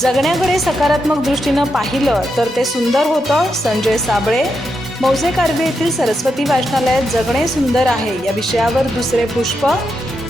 जगण्याकडे सकारात्मक दृष्टीनं पाहिलं तर ते सुंदर होतं संजय साबळे. मौजे कार्वे येथील सरस्वती वाचनालयात जगणे सुंदर आहे या विषयावर दुसरे पुष्प.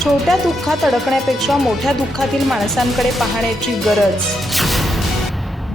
छोट्या दुःखात अडकण्यापेक्षा मोठ्या दुःखातील माणसांकडे पाहण्याची गरज.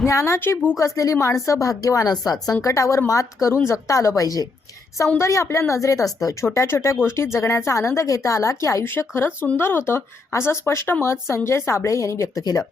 ज्ञानाची भूक असलेली माणसं भाग्यवान असतात. संकटावर मात करून जगता आलं पाहिजे. सौंदर्य आपल्या नजरेत असतं. छोट्या छोट्या गोष्टीत जगण्याचा आनंद घेता आला की आयुष्य खरंच सुंदर होतं असं स्पष्ट मत संजय साबळे यांनी व्यक्त केलं.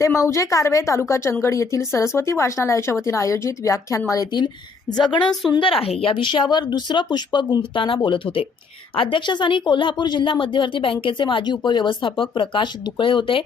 ते मौजे कारवे तालुका चंदगड येथील सरस्वती वाचनालयाच्या वतीनं आयोजित व्याख्यानमालेतील जगणं सुंदर आहे या विषयावर दुसरं पुष्प गुंफताना बोलत होते. अध्यक्षस्थानी कोल्हापूर जिल्हा मध्यवर्ती बँकेचे माजी उपव्यवस्थापक प्रकाश दुकळे होते.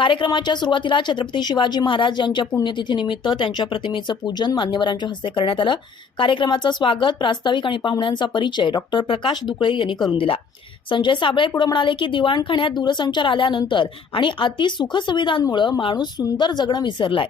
कार्यक्रमाच्या सुरुवातीला छत्रपती शिवाजी महाराज यांच्या पुण्यतिथीनिमित्त त्यांच्या प्रतिमेचं पूजन मान्यवरांच्या हस्ते करण्यात आलं. कार्यक्रमाचं स्वागत प्रास्ताविक आणि पाहुण्यांचा परिचय डॉक्टर प्रकाश दुकळे यांनी करून दिला. संजय साबळे पुढे म्हणाले की दिवाणखान्यात दूरसंचार आल्यानंतर आणि अति सुखसुविधांमुळे माणूस सुंदर जगणं विसरलाय.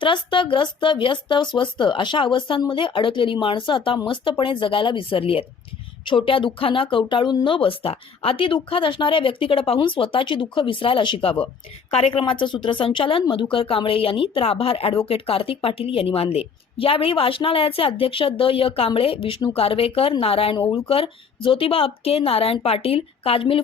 त्रस्त ग्रस्त व्यस्त स्वस्त अशा अवस्थांमध्ये अडकलेली माणसं आता मस्तपणे जगायला विसरली आहेत. छोट्या दुःखांना कवटाळून न बसता अति दुःखात असणाऱ्या व्यक्तीकडे पाहून स्वतःची दुःख विसरायला शिकावं. कार्यक्रमाचं सूत्रसंचालन मधुकर कांबळे यांनी तर आभार ॲडव्होकेट कार्तिक पाटील यांनी मानले. यावेळी वाचनालयाचे अध्यक्ष द य कांबळे विष्णू कारवेकर नारायण ओळकर ज्योतिबा अपके नारायण पाटील काजमिल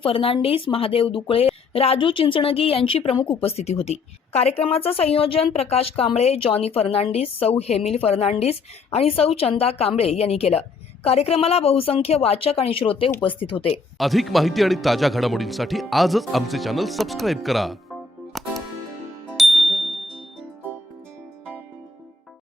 फर्नांडिस महादेव दुकळे राजू चिंचणगी यांची प्रमुख उपस्थिती होती. कार्यक्रमाचं संयोजन प्रकाश कांबळे जॉनी फर्नांडिस सौ हेमिल फर्नांडिस आणि सौ चंदा कांबळे यांनी केलं. कार्यक्रमाला बहुसंख्य वाचक आणि श्रोते उपस्थित होते. अधिक माहिती आणि ताज्या घडामोडींसाठी आजच आमचे चॅनल सबस्क्राईब करा.